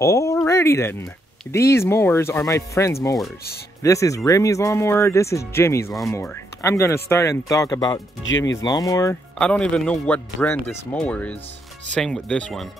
Alrighty then. These mowers are my friend's mowers. This is Remy's lawnmower, this is Jimmy's lawnmower. I'm gonna start and talk about Jimmy's lawnmower. I don't even know what brand this mower is. Same with this one.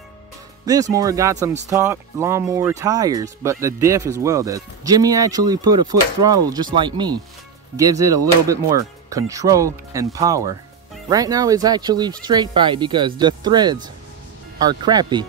This mower got some stock lawnmower tires, but the diff is welded. Jimmy actually put a foot throttle just like me. Gives it a little bit more control and power. Right now it's actually straight pipe because the threads are crappy.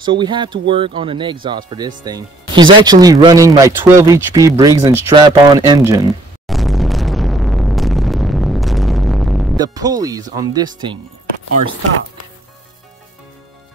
So we have to work on an exhaust for this thing. He's actually running my 12 HP Briggs and Stratton engine. The pulleys on this thing are stock.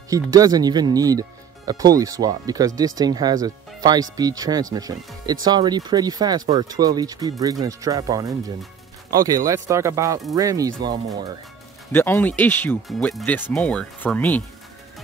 He doesn't even need a pulley swap because this thing has a 5-speed transmission. It's already pretty fast for a 12 HP Briggs and Stratton engine. Okay, let's talk about Remy's lawnmower. The only issue with this mower, for me,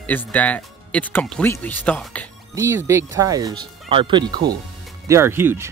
is that it's completely stock. These big tires are pretty cool. They are huge.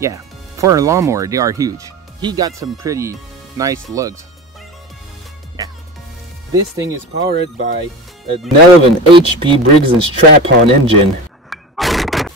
Yeah, for a lawnmower, they are huge. He got some pretty nice lugs. Yeah. This thing is powered by an 11 HP Briggs & Stratton engine.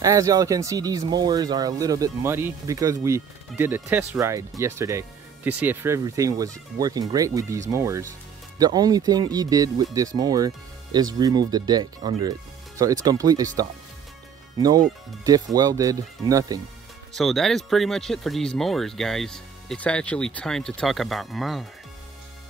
As y'all can see, these mowers are a little bit muddy because we did a test ride yesterday to see if everything was working great with these mowers. The only thing he did with this mower is remove the deck under it. So it's completely stopped. No diff welded, nothing. So that is pretty much it for these mowers, guys. It's actually time to talk about mine.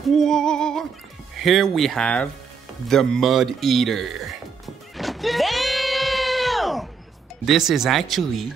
Whoa! Here we have the Mud Eater. Damn! This is actually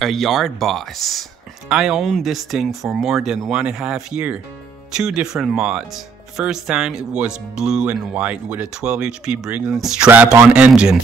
a yard boss. I owned this thing for more than one and a half year. Two different mods. First time it was blue and white with a 12 HP Briggs and Stratton engine,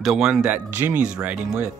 the one that Jimmy's riding with.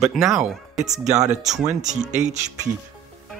But now it's got a 20 HP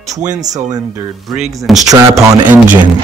twin cylinder Briggs and Stratton engine.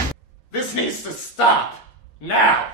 This needs to stop now.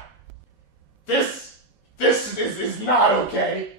This this is, is not okay.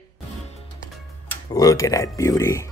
Look at that beauty.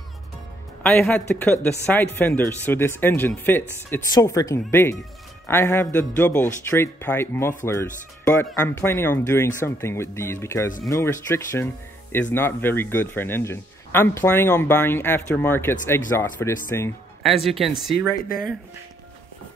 I had to cut the side fenders so this engine fits. It's so freaking big. I have the double straight pipe mufflers, but I'm planning on doing something with these because no restriction is not very good for an engine. I'm planning on buying aftermarket's exhaust for this thing. As you can see right there,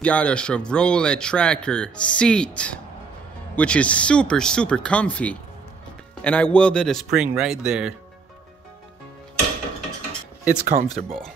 got a Chevrolet Tracker seat, which is super, super comfy. And I welded a spring right there. It's comfortable.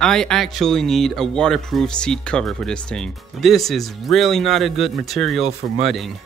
I actually need a waterproof seat cover for this thing. This is really not a good material for mudding.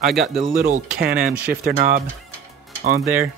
I got the little Can-Am shifter knob on there.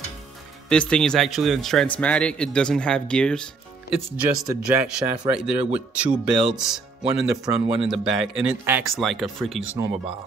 This thing is actually a Transmatic. It doesn't have gears. It's just a jack shaft right there with two belts, one in the front, one in the back, and it acts like a freaking snowmobile.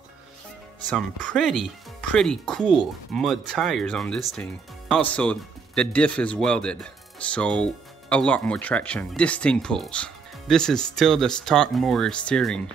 Some pretty, pretty cool mud tires on this thing. Also, the diff is welded, so a lot more traction. This thing pulls. This is still the stock mower steering.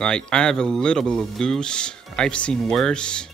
Like, I have a little bit of loose. I've seen worse.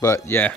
But yeah.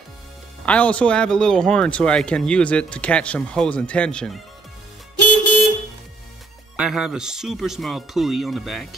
I also have a little horn so I can use it to catch some hose and tension. I have a super small pulley on the back,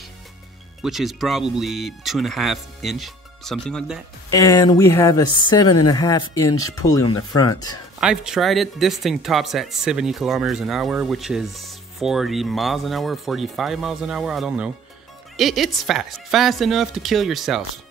which is probably two and a half inch, something like that. And we have a seven and a half inch pulley on the front. I've tried it. This thing tops at 70 kilometers an hour, which is 40 miles an hour, 45 miles an hour, I don't know. It, it's fast. Fast enough to kill yourself.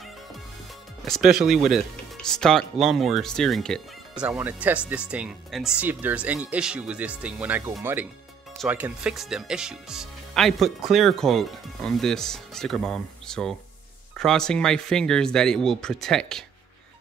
Especially with a stock lawnmower steering kit. Because I want to test this thing and see if there's any issue with this thing when I go mudding. So I can fix them issues. I put clear coat on this sticker bomb. So crossing my fingers that it will protect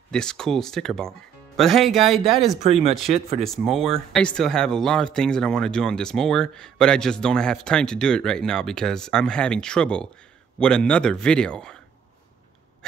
this cool sticker bomb. But hey guys, that is pretty much it for this mower. I still have a lot of things that I want to do on this mower, but I just don't have time to do it right now because I'm having trouble with another video.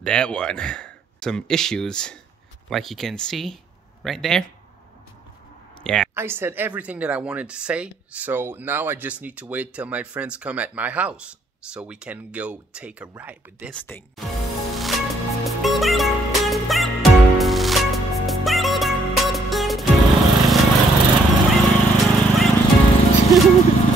that one. Some issues, like you can see right there. Yeah. I said everything that I wanted to say, so now I just need to wait till my friends come at my house so we can go take a ride with this thing.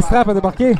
Astra a débarqué.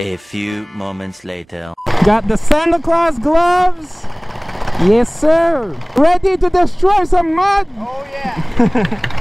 A few moments later. Got the Santa Claus gloves. Yes, sir. Ready to destroy some mud. Oh yeah.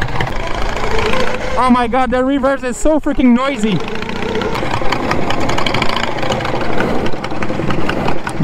Oh my god, the reverse is so freaking noisy.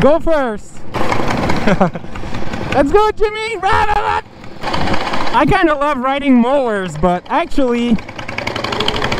Go first. Let's go, Jimmy. I kind of love riding mowers, but actually,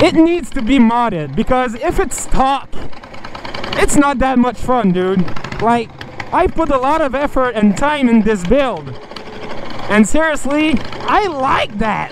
it needs to be modded because if it's stock, it's not that much fun, dude. Like, I put a lot of effort and time in this build. And seriously, I like that.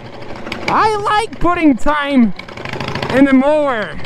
I like putting time in the mower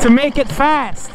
to make it fast.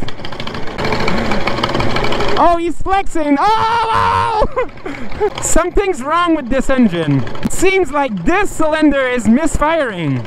Oh, he's flexing. Oh, oh! Something's wrong with this engine. It seems like this cylinder is misfiring.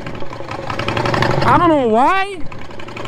I don't know why.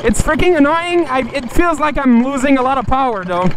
It's freaking annoying. I, it feels like I'm losing a lot of power though.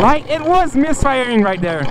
Like, it was misfiring right there.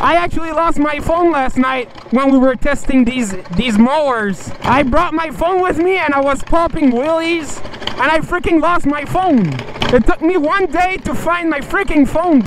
I actually lost my phone last night when we were testing these these mowers. I brought my phone with me and I was popping wheelies and I freaking lost my phone. It took me one day to find my freaking phone.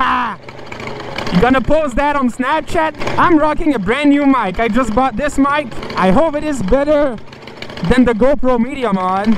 you gonna post that on Snapchat? I'm rocking a brand new mic. I just bought this mic. I hope it is better than the GoPro Medium on.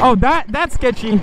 Oh, that that's sketchy.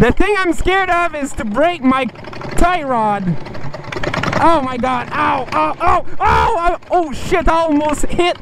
The thing I'm scared of is to break my tie rod. Oh my god, ow, ow, ow, ow, oh shit, I almost hit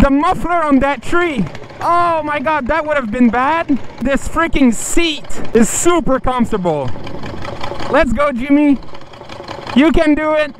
the muffler on that tree. Oh my god, that would have been bad. This freaking seat is super comfortable. Let's go, Jimmy. You can do it.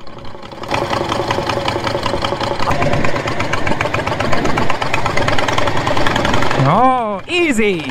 Oh, easy.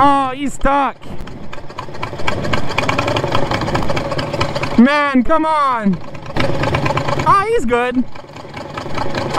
Oh, he's stuck. Man, come on. Oh, he's good.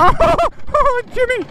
Oh, oh Jimmy.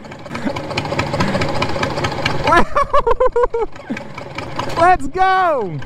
Let's go.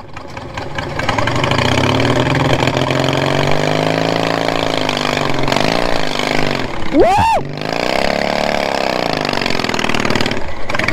Woo!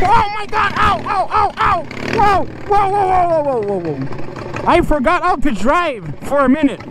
Oh my god! Ow! Ow! Ow! Ow! Whoa! Whoa! Whoa! Whoa! Whoa! Whoa! Whoa! I forgot how to drive for a minute.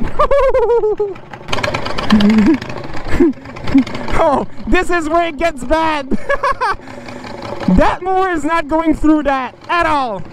oh, this is where it gets bad. that mower is not going through that at all.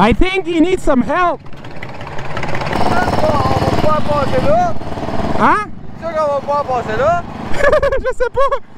I think he needs some help. On va pas. Hein? C'est sûr qu'on va pas passer là. Je sais pas.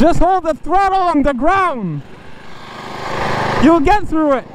Just hold the throttle on the ground. You'll get through it.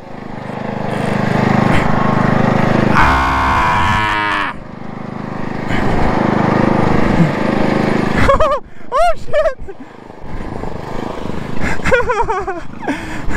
Ah! oh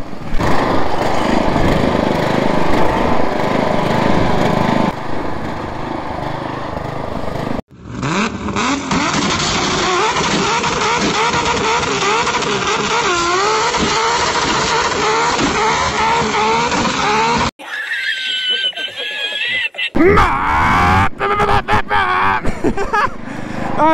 shit!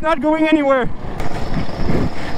it's not going anywhere.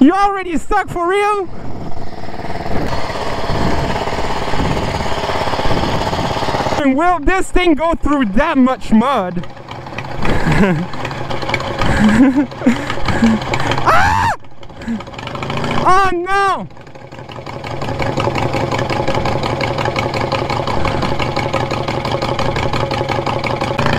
You already stuck for real? And will this thing go through that much mud? ah! Oh no!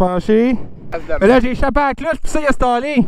Penché. Mais là, j'ai échappé à la cloche, puis ça, il a stallé.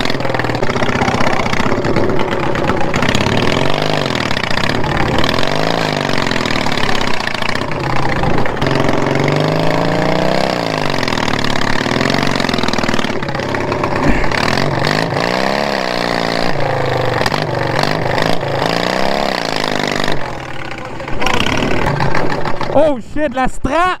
Oh shit, la strat!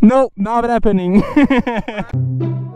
Nope, not happening.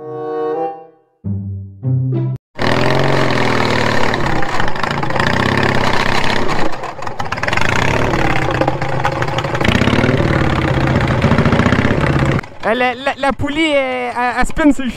La, la, la poulie, elle, spin sur le.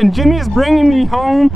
And Jimmy is bringing me home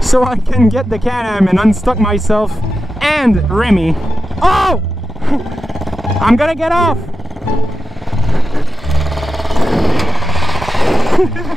so I can get the Can-Am and unstuck myself and Remy. Oh! I'm gonna get off.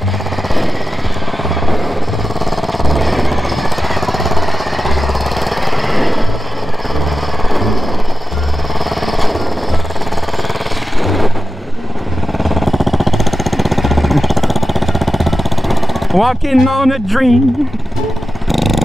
Walking on a dream.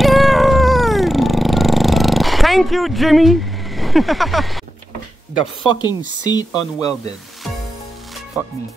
Yay! Thank you, Jimmy. The fucking seat unwelded. Fuck me.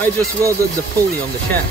I just welded the pulley on the shaft.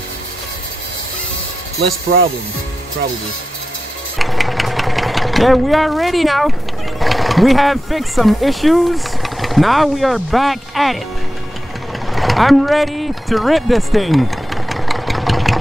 Less problem, probably. Yeah, we are ready now. We have fixed some issues. Now we are back at it. I'm ready to rip this thing.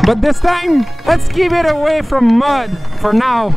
But this time, let's keep it away from mud for now.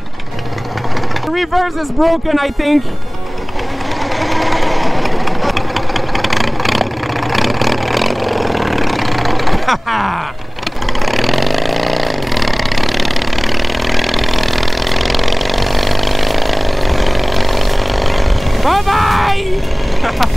The reverse is broken, I think. Bye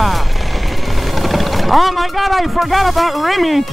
oh my god, I forgot about Remy!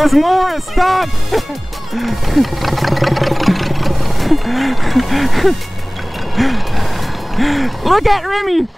His mower is stuck! Look at Remy!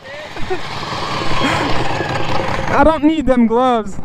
I don't need them gloves.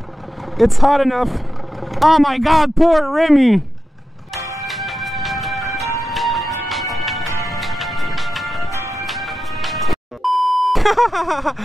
It's hot enough. Oh my god, poor Remy!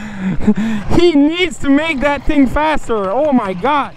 he needs to make that thing faster. Oh my god.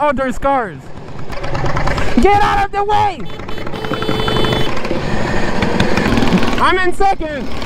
oh, there's cars. Get out of the way! I'm in second.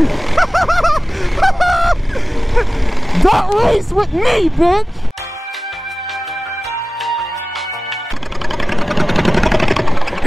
Don't race with me, bitch!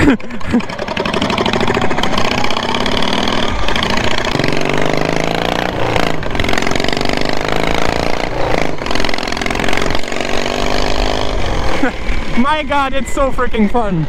My god, it's so freaking fun.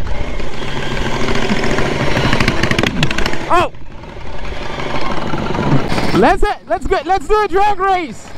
Oh! Let's let's go let's do a drag race.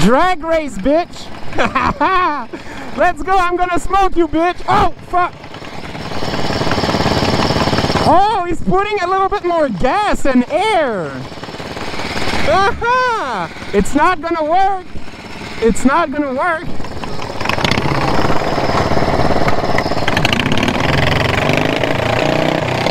Drag race, bitch. let's go. I'm gonna smoke you, bitch. Oh fuck. Oh, he's putting a little bit more gas and air. Aha! It's not gonna work. It's not gonna work.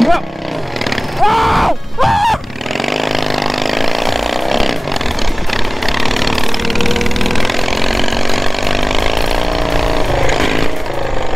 Go. Oh!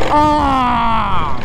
Ah!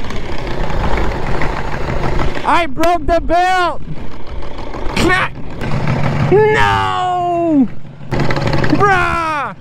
Ah! I broke the belt! No! Bruh!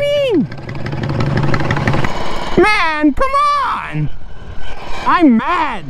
Me? Man, come on! I'm mad!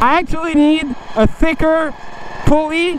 I actually need a thicker pulley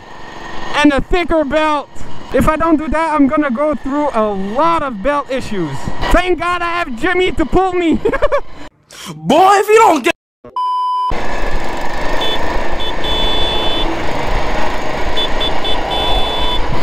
and a thicker belt. If I don't do that, I'm gonna go through a lot of belt issues. Thank God I have Jimmy to pull me. Boy, if you don't get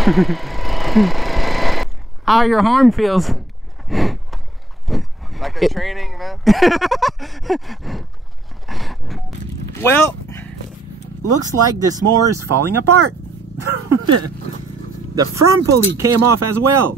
How your arm feels. Like a training, man. Well, looks like this mower is falling apart. the front pulley came off as well.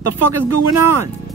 The fuck is going on?